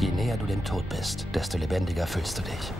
Je näher du dem Tod bist, desto lebendiger fühlst du dich.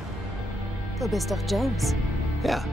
Du bist doch James. Ja.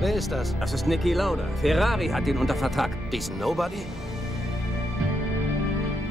Wer ist das? Das ist Niki Lauda. Ferrari hat ihn unter Vertrag. Diesen Nobody?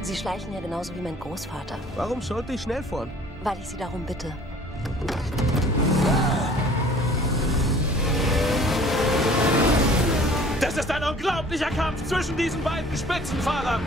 Sie schleichen ja genauso wie mein Großvater, Warum sollte ich schnell fahren? weil ich Sie darum bitte. Ein unglaublicher Kampf zwischen diesen beiden Spitzenfahrern.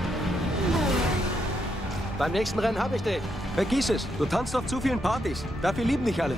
Beim nächsten Rennen habe ich dich. Vergiss es, du tanzt auf zu vielen Partys. Dafür lieben dich alle.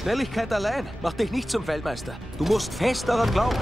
Schnelligkeit allein macht dich nicht zum Weltmeister. Du musst fest daran glauben.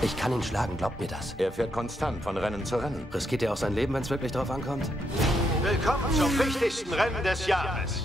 Ich kann ihn schlagen, glaubt mir das. Er fährt konstant von Rennen zu Rennen. Riskiert er auch sein Leben, wenn es wirklich drauf ankommt? Willkommen zum wichtigsten Rennen des Jahres.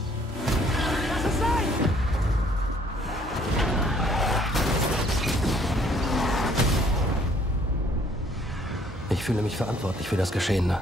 Ich fühle mich verantwortlich für das Geschehene.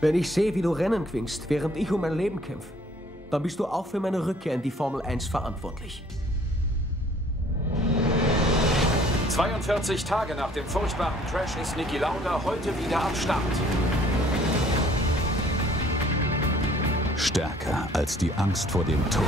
Wenn ich sehe, wie du Rennen gewinnst, während ich um mein Leben kämpfe, dann bist du auch für meine Rückkehr in die Formel 1 verantwortlich. 42 Tage nach dem furchtbaren Crash ist Niki Lauda heute wieder am Start. Stärker als die Angst vor dem Tod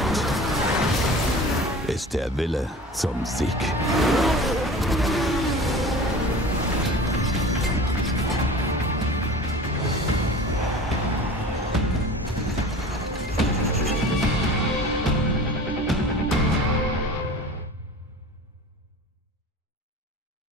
ist der Wille zum Sieg.